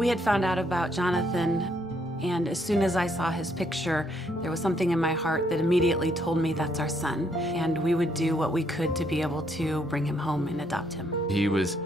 We had found out about Jonathan, and as soon as I saw his picture, there was something in my heart that immediately told me that's our son, and we would do what we could to be able to bring him home and adopt him. He was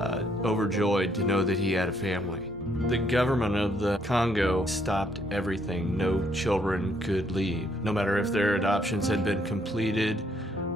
uh, overjoyed to know that he had a family. The government of the Congo stopped everything. No children could leave, no matter if their adoptions had been completed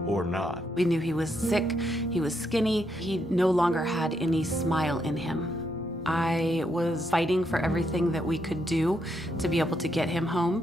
or not. We knew he was sick, he was skinny, he no longer had any smile in him. I was fighting for everything that we could do to be able to get him home.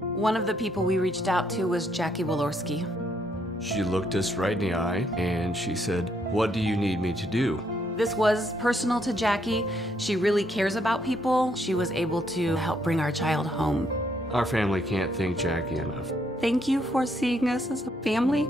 One of the people we reached out to was Jackie Walorski. She looked us right in the eye and she said, What do you need me to do? This was personal to Jackie. She really cares about people. She was able to help bring our child home. Our family can't thank Jackie enough. Thank you for seeing us as a family,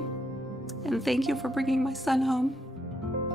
and thank you for bringing my son home.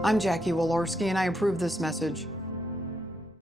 I'm Jackie Walorski, and I approve this message.